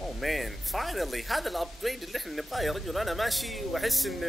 oh man finally هذا ال upgrade اللي إحنا نبغاه يا رجل. أنا ماشي وأحس إن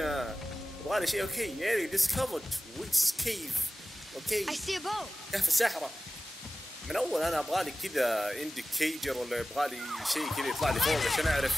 يبغى لي شيء. okay. ياري discovered witch's cave okay. كهف الساحرة. من أول أنا أبغى لي كذا indicator ولا يبغى لي شيء كذا يطلع لي فوق عشان أعرف.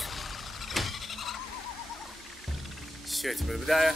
shit بالبدايه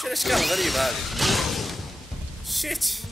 شو الأشكال الغريبة هذه؟ Shit!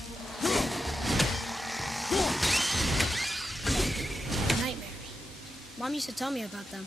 Mom used to tell me about them.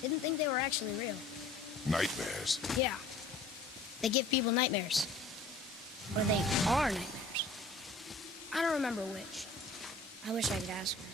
Didn't think they were actually real. Nightmares? Yeah. They give people nightmares. Or they are nightmares. I don't remember which. I wish I could ask her.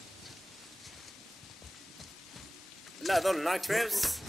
Another nightmares?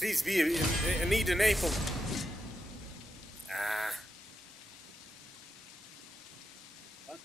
Please be, in need an apple.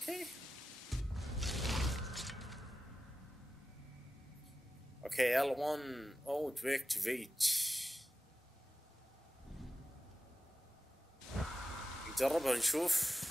Okay. Okay, L1 O to activate. نجربها نشوف.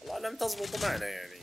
والله لم تزبط معنا يعني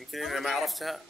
يمكن أنا ما عرفتها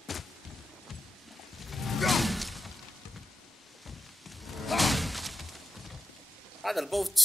هذا البوت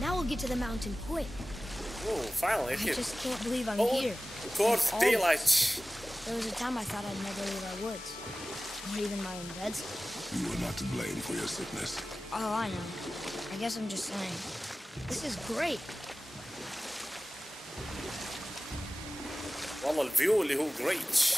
Now we'll get to the mountain quick. اوه finally I here just can't believe I'm Oh, here. towards All daylight There was a time I thought I'd never leave our woods. Or even my own beds. You are not to blame for your sickness. Oh, I know. I guess I'm just saying. This is great. والله الفيو اللي هو جريت كيف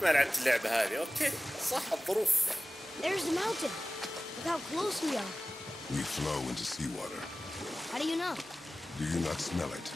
ما لعبت اللعبة هذه اوكي صح الظروف There's the mountain. Look how close we are. We flow into seawater. How do you know? Do you not smell it?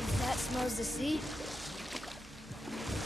If that smells the sea,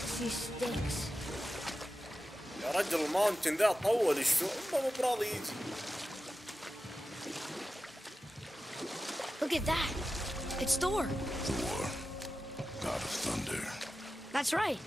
the sea stinks. يا رجل الماونتن ذا طول شو امه مو براضي يجي Look at that. It's Thor. Thor, god of thunder. That's right.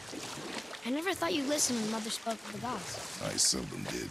I never thought you listened when Mother spoke of the gods. I seldom did.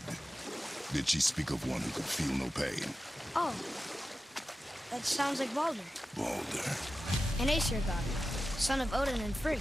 Did she speak of one who could feel no pain? Oh. That sounds like Baldur. Balder. An Aesir god. Son of Odin and Frigg.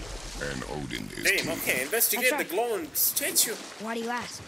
And Odin is زين king. اوكي investigate That's the right. glowing statue Why do you ask?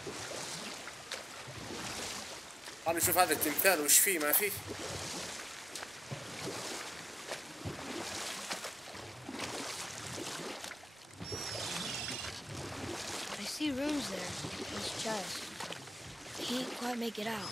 خلينا نشوف هذا التمثال وش فيه ما فيه Can't quite make it out.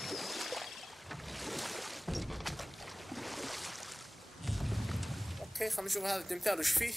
اوكي خلينا نشوف هذا التمثال وش فيه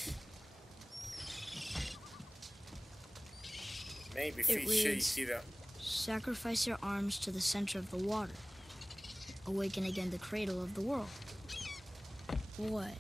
maybe في شيء reads- كذا Sacrifice your arms to the center of the water. Awaken again the cradle of the world. What?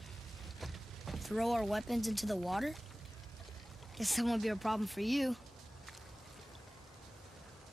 Throw our weapons into the water? Guess that won't be a problem for you.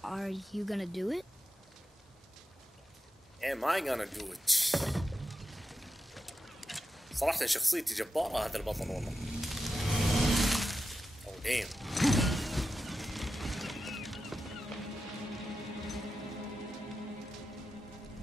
Are you gonna do it? am I gonna do it? صراحة شخصيتي جبارة هذا البطل والله. أو oh,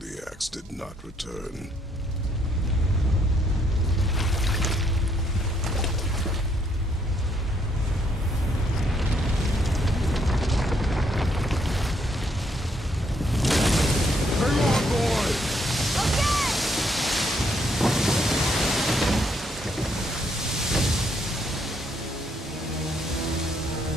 The axe did not return.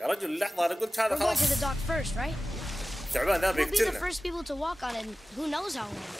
يا رجل لحظة أنا قلت هذا We're going to the خلاص dock first, right? تعبان ذا We'll be the بيقتلنا. first people to walk on it in who knows how long.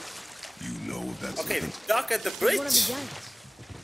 You know of that Okay, serpent? dock at the He's one of the bridge. giants.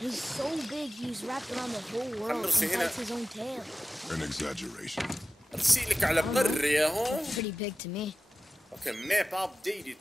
He's so big he's wrapped around the whole world Undersea and هنا. bites his own tail. An exaggeration. أرسلك على بر يا هو. Pretty big to me. أوكي ماب ابديتد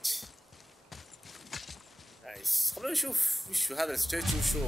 نايس خلونا نشوف وش هذا الستاتيو وشو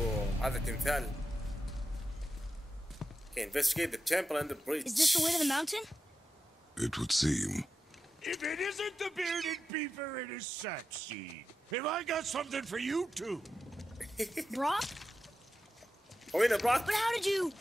هذا التمثال Okay, Investigate the temple and the bridge. Is this the way to the mountain? It would seem. If it isn't the bearded beaver, it is Saxy. Have I got something for you, too? Brock? Oh, in a Brock? But how did you...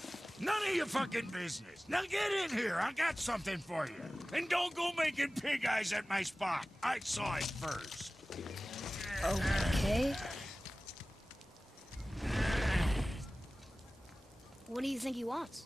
None of your fucking business. Now get in here. I got something for you. And don't go making pig eyes at my spot. I saw it first. Okay. What do you think he wants?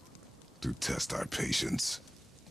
To test our patience.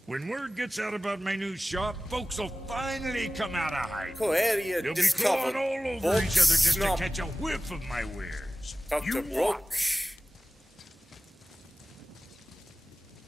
When word gets out about my new shop, folks will finally come out of hiding. Eco area They'll be discovered. crawling all over Bolt each other just snob. to catch a whiff of my wares. Dr. You بروك watch.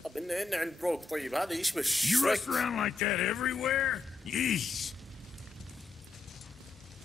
طب إن إن عند بروك طيب هذا يشبه You شريك rush around like that everywhere? Yeesh.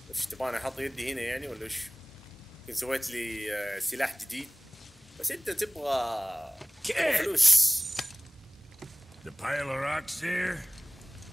وش تبغاني احط يدي هنا يعني ولا وش؟ يمكن سويت لي آه، سلاح جديد بس انت تبغى تبغى Cat. فلوس The pile of rocks there?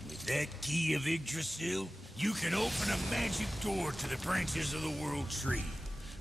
With that key of Yggdrasil, you can open a magic door to the branches of the World Tree.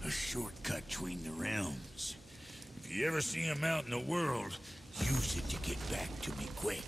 A shortcut between the realms. If you ever see him out in the world, use it to get back to me quick.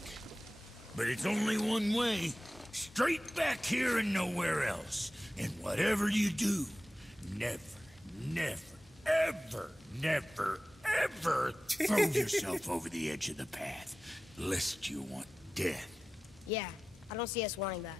But it's only one way. Straight back here and nowhere else. And whatever you do, never, never, ever, never, ever throw yourself over the edge of the path, lest you want death. Yeah, I don't see us wanting that.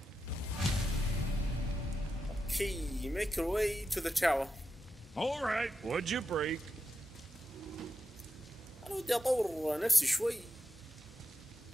Okay, make your way to the tower. All right, what'd you break? انا ودي اطور نفسي شوي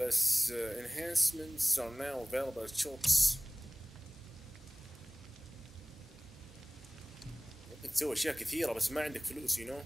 بس uh, enhancements are now available at shops تسوي أشياء كثيرة بس ما عندك فلوس you know.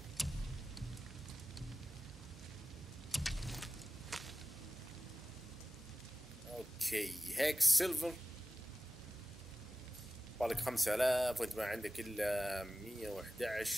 okay hack silver بالك 5000 وأنت ما عندك إلا 111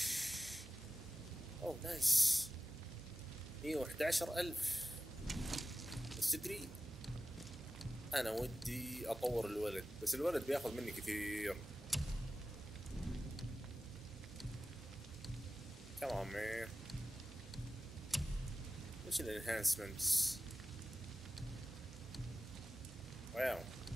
oh nice 111 ألف. بس تدري أنا ودي أطور الولد بس الولد بياخذ مني كثير. Come on man. وش ال enhancements wow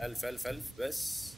ألف ألف ألف بس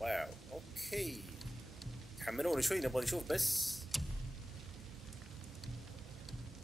wow okay حملوني شوي نبغى نشوف بس.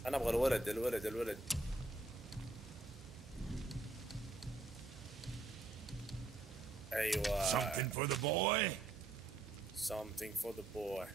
أنا أبغى الولد الولد الولد. ايوه Something for the boy? something for the boy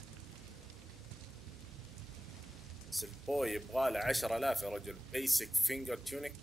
بس البوي يبغى له 10000 يا رجل basic finger tunic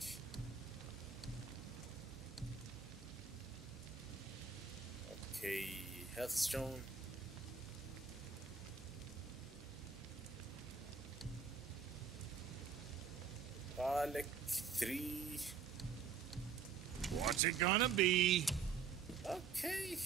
اوكي health stone بالك 3 What's it gonna be? اوكي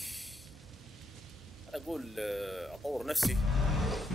انا اقول آه، اطور نفسي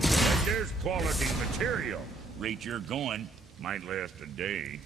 But there's quality material. Rate you're going. Might last a day.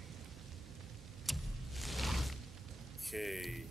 Okay.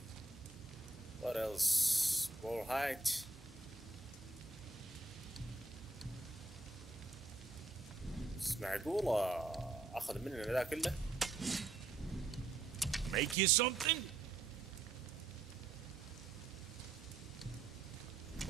What else? More height. بس معقولة اخذ مننا ذا كله؟ Make you something?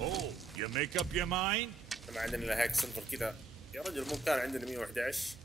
Oh, you make up your mind? ما عندنا الا هيك سلفر كذا يا رجل مو كان عندنا 111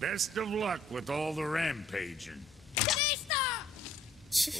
Best of luck with all the rampaging.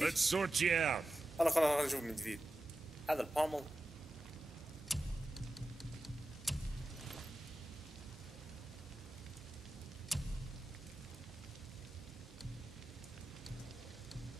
Let's sort you out. خلاص خلاص خلاص نشوف من جديد هذا البامل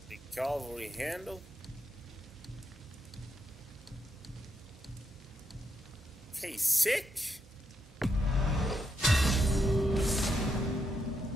The cavalry handle Okay, sick.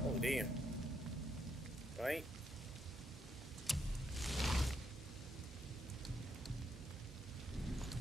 Oh damn. Right?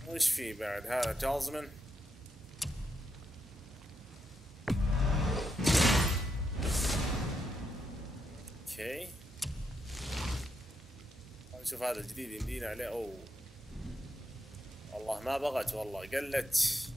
وش في بعد هذا تالزمن أوكي نشوف هذا الجديد يمدينا عليه اوه والله ما بغت والله قلت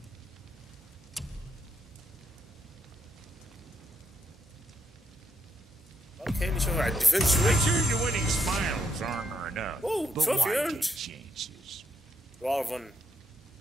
أوكي نشوف على الديفنس شوي. Sure, your winning smile's armor enough. Oh, but trophy why earned. take chances? دوارفن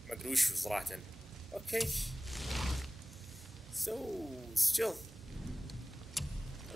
ما أدري وش صراحة. أوكي. سو ستيل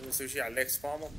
نسوي شيء على الليكس بامل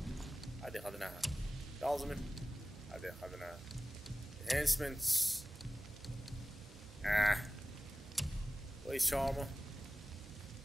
هذه أخذناها. لازم هذه أخذناها. Enhancements. كويس شارمة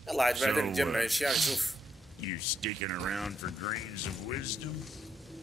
يلا عاد بعدين نجمع اشياء نشوف You sticking around for grains of wisdom?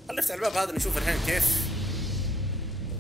خلينا نفتح الباب هذا نشوف الحين كيف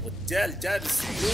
الرجال جالس يقول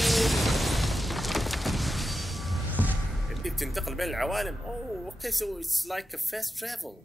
يمديك تنتقل بين العوالم oh okay so it's like a fast travel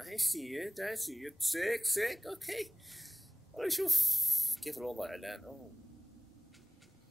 I see it I see it. Sick sick okay خلينا نشوف كيف الوضع الان oh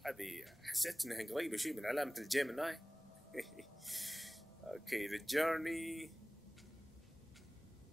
هذه حسيت إنها قريبة شيء من علامة الجيمناي okay the journey.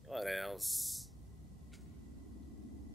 What else?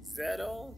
Is that all.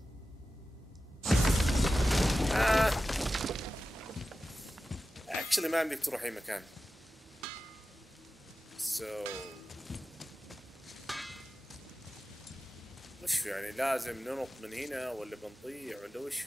actually ما عندك تروح أي مكان. so وش يعني لازم ننط من هنا ولا بنضيع ولا وش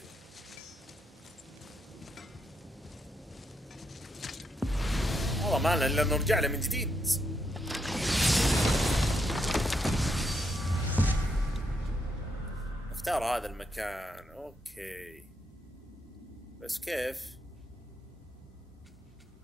والله ما لنا الا نرجع له من جديد. اختار هذا المكان. okay. بس كيف؟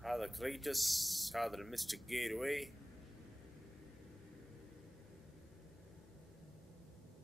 هذا كريتوس هذا ال mystic gateway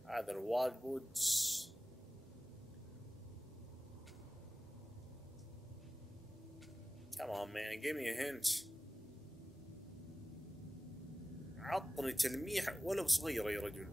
هذا الوالد وودز Come on man, give me a hint. عطني تلميح ولو صغيرة يا رجل.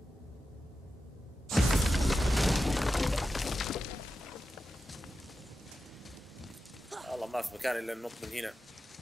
والله ما في مكان إلا ننط من هنا.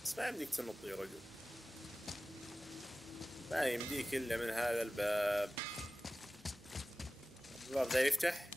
بس ما يمديك تنط يا رجل. ما يمديك إلا من هذا الباب. الباب ذا يفتح؟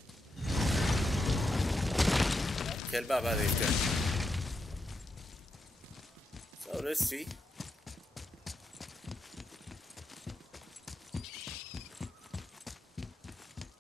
okay الباب هذا يفتح. Let's see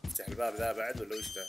افتح الباب ذا بعد ولا وش ذا؟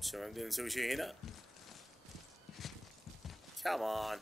شو نقدر نسوي شيء هنا؟ كمان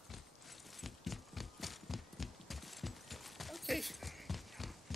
okay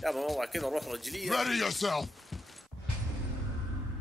لا والله كذا نروح رجلية. Ready yourself.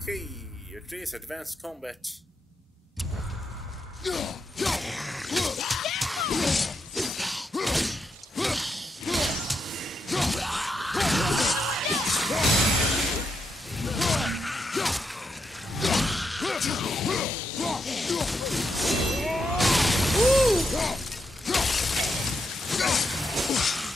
okay Atreus advanced combat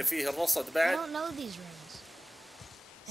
اللي فيه الرصد بعد I don't know these runes.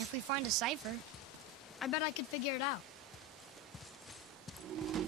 If we find a cipher, I bet I could figure it out.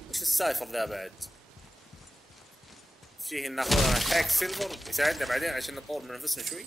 وش ال cipher ذا بعد شي ناخذ hacksilver يساعدنا بعدين عشان نطور من نفسنا شوي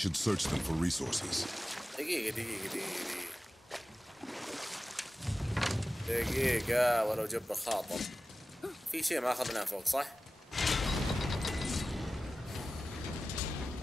should search them for resources. دقيقة دقيقة دقيقة دقيقة ولو جب خاطر في شيء ما أخذناه فوق صح؟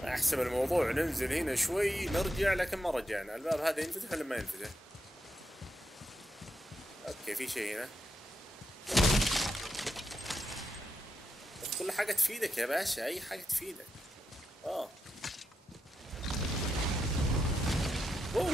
أحسب الموضوع ننزل هنا شوي نرجع لكن ما رجعنا الباب هذا ينفتح ولا ما ينفتح؟ أوكي في شيء هنا كل حاجة تفيدك يا باشا أي حاجة تفيدك اوه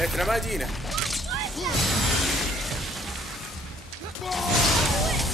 ليتنا ما جينا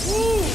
أوه.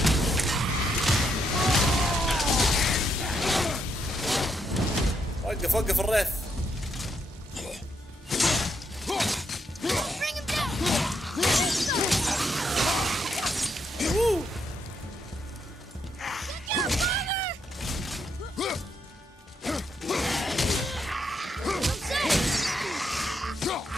وقف وقف الريث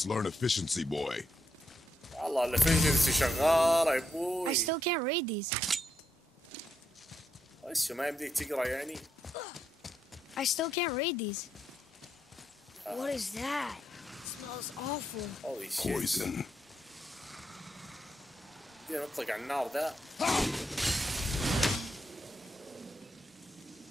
must learn efficiency, boy. والله الافنجنسي شغالة يا I ابوي still can't read these. وش ما يمديك تقرا يعني I still can't read these. What is that? It smells awful. هولي شيت Poison. بدينا نطلق على النار ذا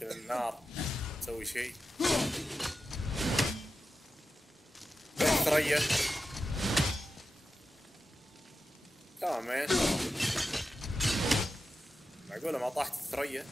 كذا النار تسوي شيء ثريا كمان معقولة ما طاحت الثريا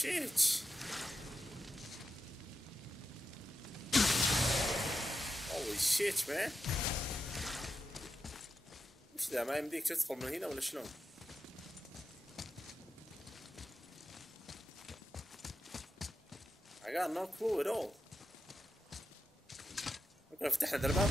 شيت. Holy shit man وش ذا ما يمديك تدخل من هنا ولا شلون؟ I got no clue at all ممكن أفتح هذا الباب؟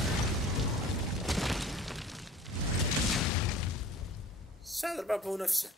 بس هذا الباب هو نفسه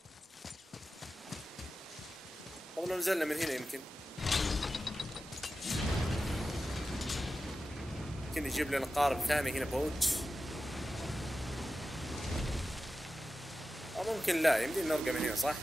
طب لو نزلنا من هنا يمكن يمكن يجيب لنا قارب ثاني هنا بوت أو ممكن لا يمدينا نرقى من هنا صح؟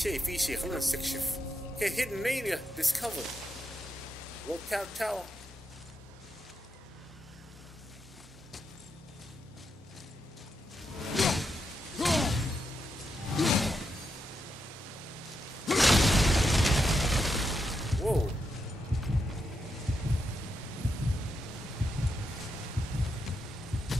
شيء في شيء خلونا نستكشف اوكي hidden area discovered lookout tower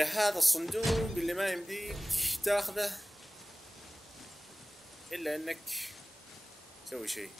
ارجع لهذا الصندوق اللي ما يمديك تاخذه إلا إنك تسوي شيء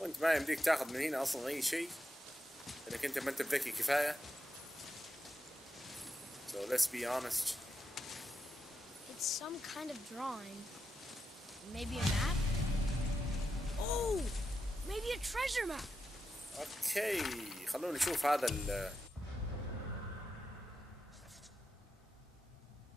وأنت ما يمديك تاخذ من هنا أصلا أي شيء إنك أنت ما أنت بذكي كفاية so let's be honest It It's some kind of drawing. Maybe a map? Oh! okay خلونا نشوف هذا ال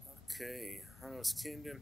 okay هانوس kingdom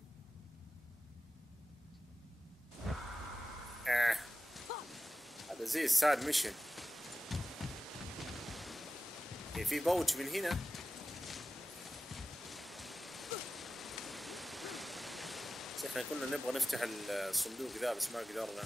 آه. هذا زي ال side mission. إيه، في بوج من هنا. إحنا كنا نبغى نفتح الصندوق ذا بس ما قدرنا.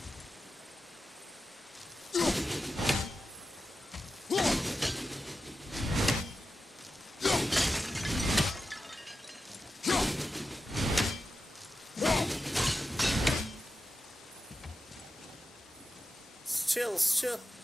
Deus, tio.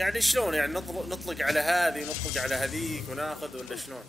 يعني شلون؟ يعني نطلق, نطلق على هذه ونطلق على هذيك وناخذ ولا شلون؟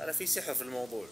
أنا في سحر في الموضوع.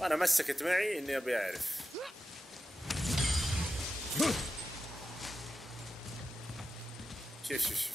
وأنا مسكت معي إني أبي أعرف. شوف شوف شوف.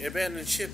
أوكي abandoned ship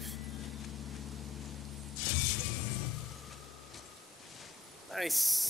نايس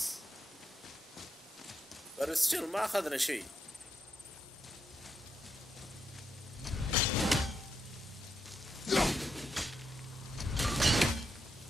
بس still ما أخذنا شيء.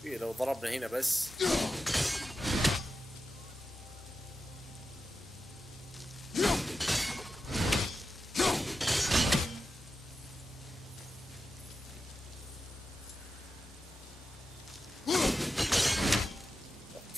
إيه لو ضربنا هنا بس.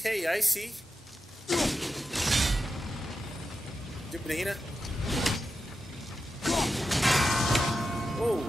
okay I see جبنا هنا اوه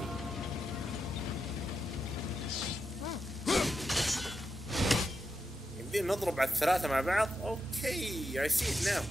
يمدينا نضرب على الثلاثة مع بعض okay I see now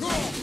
اوه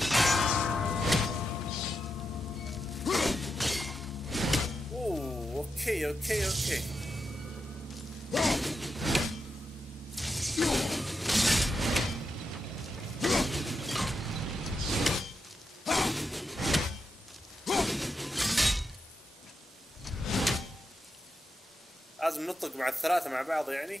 لازم نطق مع الثلاثة مع بعض يعني.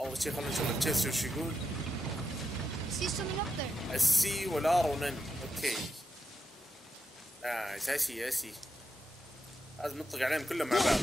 أول شيء خلينا نشوف التشيس وش يقول. السي والار ونن أوكي نايس اسي اسي لازم نطلق عليهم كلهم مع بعض.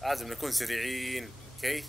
لازم نكون سريعين. أوكي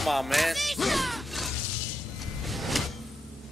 Come on man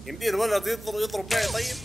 يمديه الولد يضرب يضرب معي طيب؟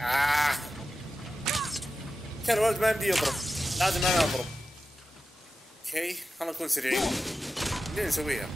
آه. كان الولد ما يمدي يضرب. لازم أنا أضرب. أوكي خلينا نكون سريعين. نسويها؟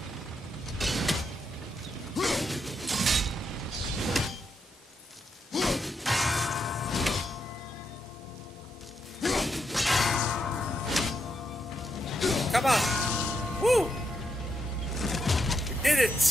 Did it.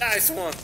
Nice one.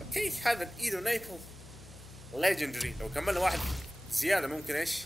okay هذا ال Idunn apple legendary لو كملنا واحد زيادة ممكن إيش؟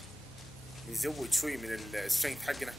نزود شوي من ال strength حقنا.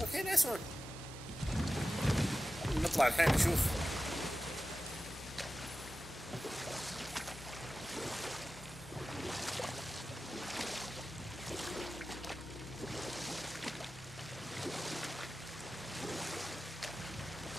okay nice one نطلع الحين نشوف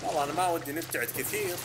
والله أنا ما ودي نبتعد كثير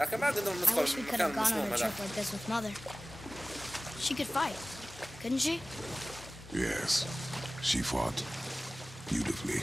لكن ما قدرنا I ندخل wish we could المكان have gone on المسموم a هذا trip like this with Mother. She could fight, couldn't she? Yes, she fought beautifully.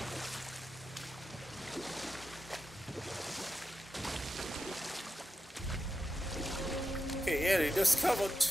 ديسكفرد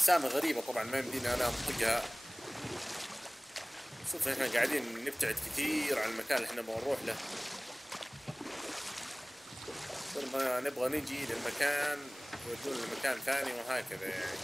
اسامي غريبة طبعا ما يمدينا أنا انطقها شوف إحنا قاعدين نبتعد كثير عن المكان اللي إحنا نبغى نروح له. كل ما نبغى نجي للمكان يودونا لمكان ثاني وهكذا يعني.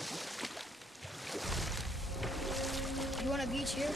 You want a beach here?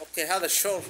أوكي هذا الشور.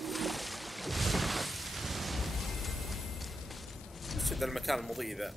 ذا المكان المضيء ذا.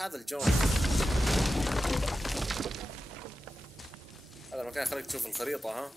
هذا الجو هذا المكان خليك تشوف الخريطة ها؟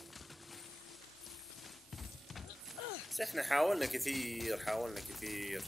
بس إحنا حاولنا كثير حاولنا كثير.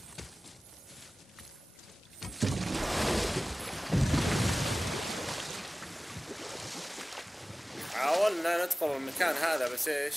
حاولنا ندخل المكان هذا بس إيش؟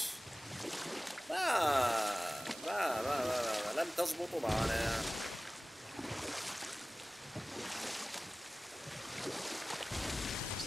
ما ما ما ما, ما, ما لم تزبطوا معنا.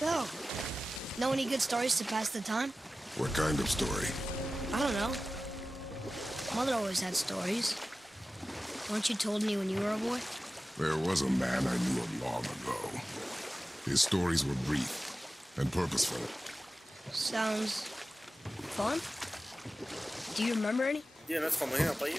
So, know any good stories to pass the time? What kind of story? I don't know. Mother always had stories. Weren't you told me when you were a boy? There was a man I knew of long ago. His stories were brief and purposeful. Sounds fun? Do you remember any? Yeah, that's from here, but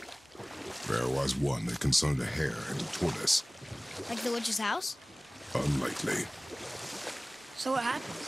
There was one that concerned a hare and a tortoise. Like the witch's house? Unlikely. So what happens?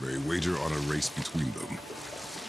They wager on a race between them.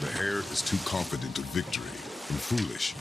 The hare is too confident of victory and foolish,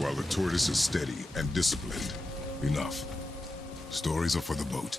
while the tortoise is steady and disciplined. Enough. Stories are for the boat.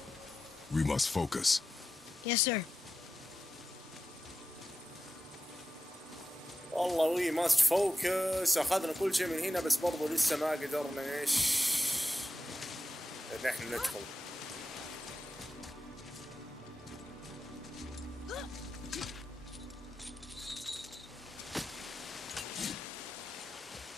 We must focus. Yes, sir. والله وي ماست فوكس اخذنا كل شيء من هنا بس برضو لسه ما قدرنا ايش ان احنا ندخل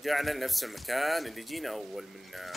ورجعنا لنفس المكان اللي جينا أول منه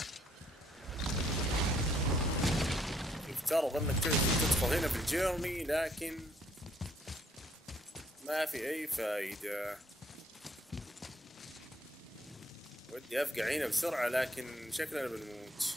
يفترض إنك تدخل هنا في ال journey لكن ما في أي فايدة. ودي أفقع هنا بسرعة لكن شكلنا بنموت.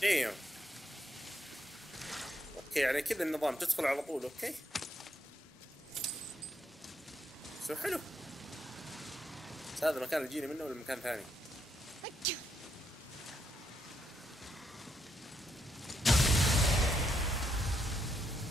damn okay يعني كذا النظام تدخل على طول okay. شو حلو بس هذا المكان اللي جينا منه ولا مكان ثاني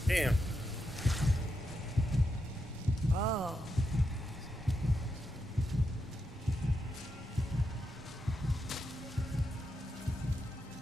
Damn. Oh.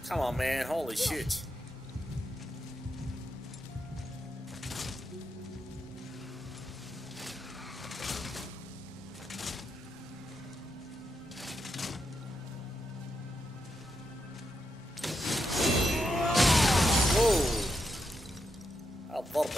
Come on, man. Holy shit.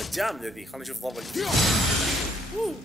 الجامدة ذي خلينا نشوف ضربة أوه.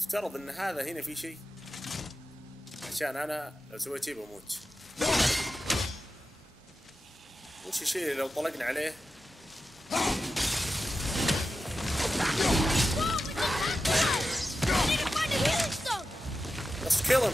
افترض إن هذا هنا في شيء عشان أنا لو سويت شيء بموت وش الشيء اللي لو طلقنا عليه! Let's kill him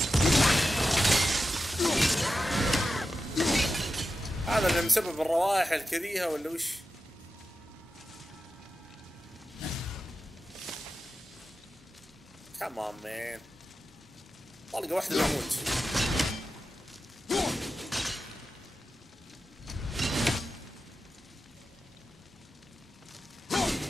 هذا اللي مسبب الروائح الكريهة ولا وش؟ Come on, man. طلقة واحدة بموت.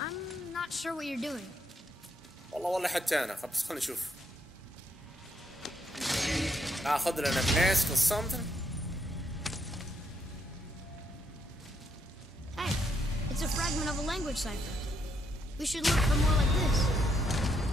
I'm not sure what you're doing. والله والله حتى انا بس خلينا نشوف. اخذ لنا mask or something. Hey, it's a fragment of a language cipher. We should look for more like this.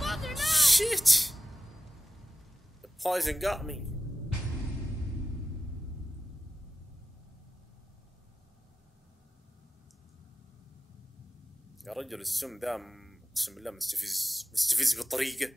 Mother, no! shit! The poison got me. يا رجل السم ذا أقسم بالله مستفز مستفز بطريقه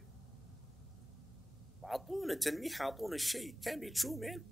أعطونا تلميح أعطونا الشيء كان بي ترو مان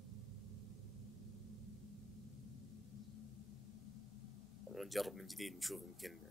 والله نجرب من جديد نشوف يمكن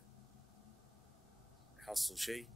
نحصل شيء.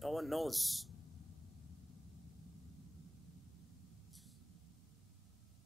No one knows.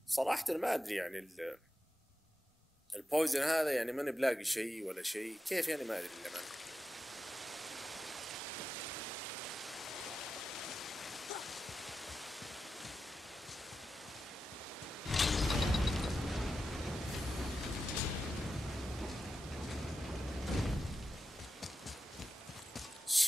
صراحة ما أدري يعني ال ال poison هذا يعني ماني بلاقي شيء ولا شيء. كيف يعني ما أدري للأمانة.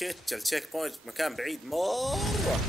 شيت التشيك بوينت مكان بعيد مرة.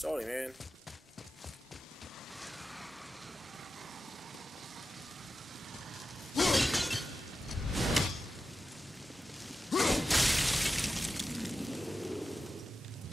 سوري مان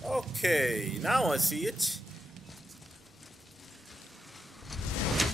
أوكي ناو I see it.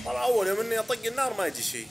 والله اول يوم اني اطق النار ما يجي شيء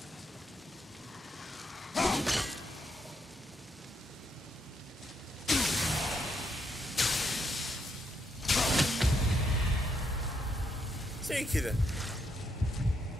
كذا.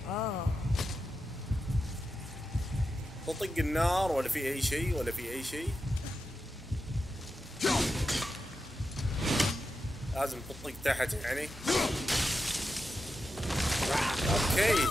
Oh. تطق النار ولا في أي شيء ولا في أي شيء. لازم تطق تحت يعني. أوكي.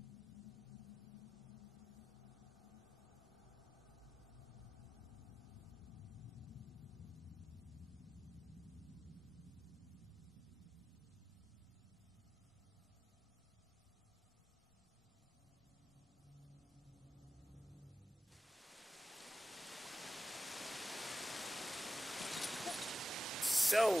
سو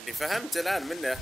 اللي فهمت الآن منه.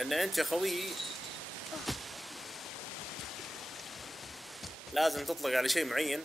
أن أنت يا خوي. لازم تطلق على شيء معين.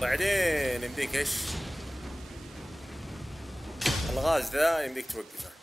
بعدين يمديك إيش؟ الغاز ذا يمديك توقفه.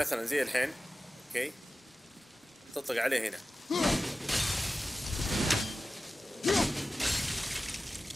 مثلا زي الحين. okay. تطلق عليه هنا.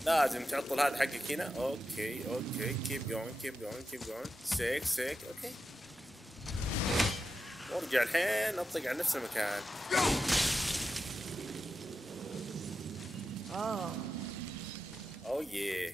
لازم تعطل هذا حقك هنا. okay okay. keep going keep going keep going sick sick okay. وأرجع الحين أطلق على نفس المكان. Oh. oh yeah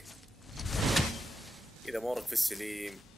كذا امورك في السليم.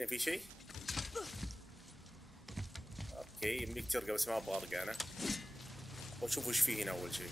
هنا في شيء؟ أوكي يمديك ترقى بس ما أبغى أرقى أنا. واشوف وش فيه هنا أول شيء.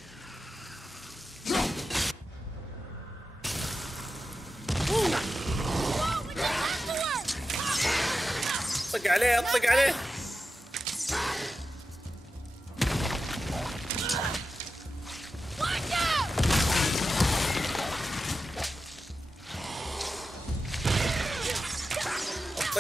طق عليه أطلق عليه.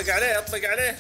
اطلق عليه اطلق عليه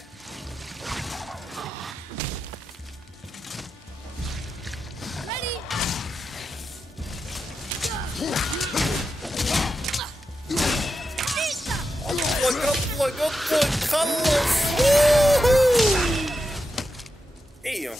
اطلق اطلق اطلق خلص ايوه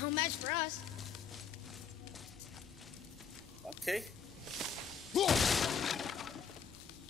No match for us. Okay.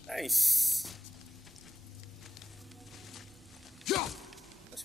Nice.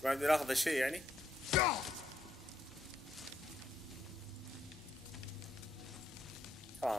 ما أقدر اخذ شيء يعني. آه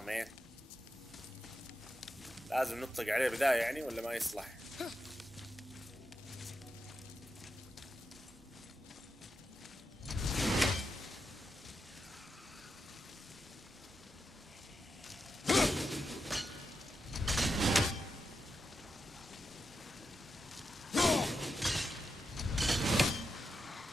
لازم نطلق عليه بداية يعني ولا ما يصلح؟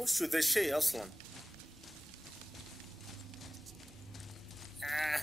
وشو ذا الشيء أصلا؟ آه.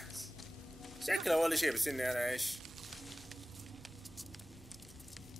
شكله ولا شيء بس إني أنا إيش؟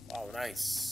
wow nice.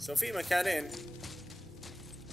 so في مكانين.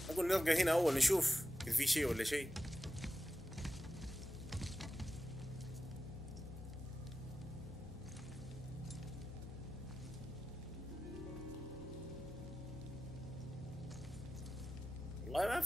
أقول نرجع هنا أول نشوف إذا في شيء ولا شيء.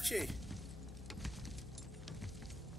شيء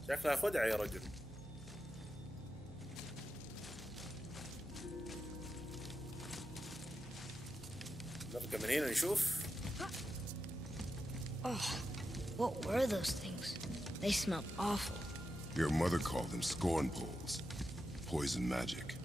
شكلها خدعة يا رجل نرجع من هنا نشوف What were those things? They smelled awful. Your mother called them scorn poles. Poison magic.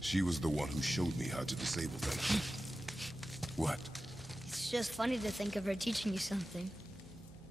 She was the one who showed me how to disable them. what? It's just funny to think of her teaching you something.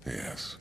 Yes.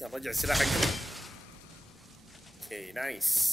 يلا رجع السلاح حقنا أوكي نايس